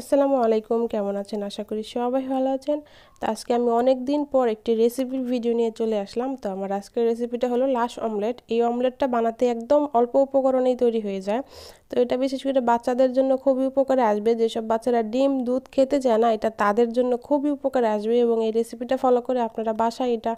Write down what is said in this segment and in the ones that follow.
আসসালামু আলাইকুম, কেমন আছেন? আশা করি সবাই ভালো আছেন। তো আজকে আমি অনেক দিন পর একটি রেসিপির ভিডিও নিয়ে চলে আসলাম। তো আমার আজকের রেসিপিটা হলো লাশ অমলেট এই অমলেটটা বানাতে একদম অল্প উপকরণেই তৈরি হয়ে যায়। তো এটা বিশেষ করে বাচ্চাদের জন্য খুবই উপকারে আসবে। যেসব বাচ্চারা ডিম, দুধ খেতে চায় না, এটা তাদের জন্য খুবই উপকারে আসবে এবং এই রেসিপিটা ফলো করে আপনারা বাসায় এটা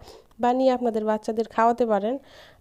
বানিয়ে আপনাদের বাচ্চাদের খাওয়াতে পারেন।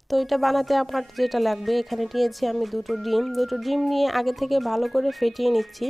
তো এটা বানাতে আমার যেটা লাগবে, এখানে নিয়েছি আমি দুটো ডিম। দুটো ডিম নিয়ে আগে থেকে ভালো করে ফেটিয়ে নিচ্ছি।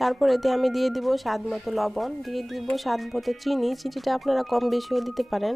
তারপর এতে আমি দিয়ে দিব স্বাদ মতো লবণ, দিয়ে দিব স্বাদ মতো চিনি। চিনিটা আপনারা কম বেশিও দিতে পারেন।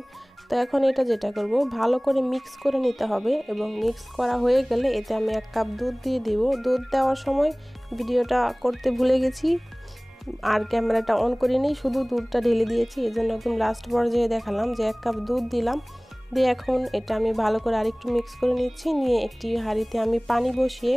তো এখন এটা যেটা করব, ভালো করে মিক্স করে নিতে হবে এবং মিক্স করা হয়ে গেলে এতে আমি এক কাপ দুধ দিয়ে দিব। দুধ দেওয়ার সময় ভিডিওটা করতে ভুলে গেছি, আর ক্যামেরাটা অন করিনি, শুধু দুধটা ঢেলে দিয়েছি। এই জন্য একদম লাস্ট পর্যায়ে দেখালাম যে এক কাপ দুধ দিলাম। দিয়ে এখন এটা আমি ভালো করে আরেকটু মিক্স করে নিচ্ছি। নিয়ে একটি হাঁড়িতে আমি পানি বসিয়ে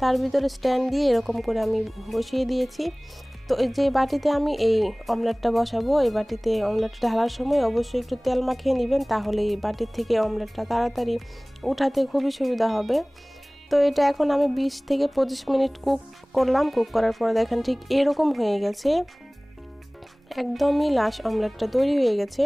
তার ভিতরে স্ট্যান্ড দিয়ে এরকম করে আমি বসিয়ে দিয়েছি। তো এই যে বাটিতে আমি এই অমলেটটা বসাবো, এই বাটিতে অমলেটটা ঢালার সময় অবশ্যই একটু তেল মাখিয়ে নেবেন, তাহলে এই বাটির থেকে অমলেটটা তাড়াতাড়ি উঠাতে খুবই সুবিধা হবে। তো এটা এখন আমি বিশ থেকে পঁচিশ মিনিট কুক করলাম। কুক করার পরে দেখেন ঠিক এরকম হয়ে গেছে। একদমই লাশ অমলেটটা তৈরি হয়ে গেছে।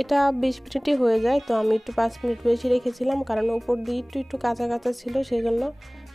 এটা বিশ মিনিটই হয়ে যায়, তো আমি একটু পাঁচ মিনিট বেশি রেখেছিলাম, কারণ উপর দিয়ে একটু একটু কাঁচা কাঁচা ছিল সেই জন্য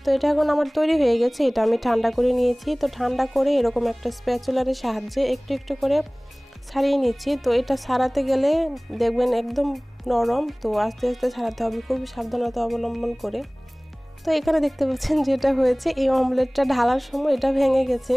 তো এটা এখন আমার তৈরি হয়ে গেছে, এটা আমি ঠান্ডা করে নিয়েছি। তো ঠান্ডা করে এরকম একটা স্প্যাচুলারের সাহায্যে একটু একটু করে ছাড়িয়ে নিচ্ছি। তো এটা সারাতে গেলে দেখবেন একদম নরম, তো আস্তে আস্তে ছাড়াতে হবে, খুব সাবধানতা অবলম্বন করে। তো এখানে দেখতে পাচ্ছেন যেটা হয়েছে, এই অমলেটটা ঢালার সময় এটা ভেঙে গেছে,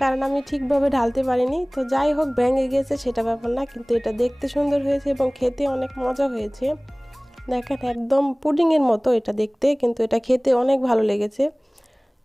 কারণ আমি ঠিকভাবে ঢালতে পারিনি। তো যাই হোক, ভেঙে গেছে সেটা ব্যাপার না, কিন্তু এটা দেখতে সুন্দর হয়েছে এবং খেতে অনেক মজা হয়েছে। দেখেন, একদম পুডিংয়ের মতো এটা দেখতে, কিন্তু এটা খেতে অনেক ভালো লেগেছে।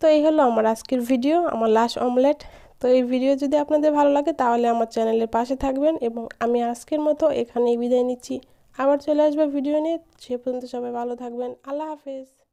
তো এই হলো আমার আজকের ভিডিও, আমার লাস্ট অমলেট। তো এই ভিডিও যদি আপনাদের ভালো লাগে, তাহলে আমার চ্যানেলের পাশে থাকবেন এবং আমি আজকের মতো এখানেই বিদায় নিচ্ছি। আবার চলে আসবে ভিডিও নিয়ে, সে পর্যন্ত সবাই ভালো থাকবেন। আল্লাহ হাফেজ।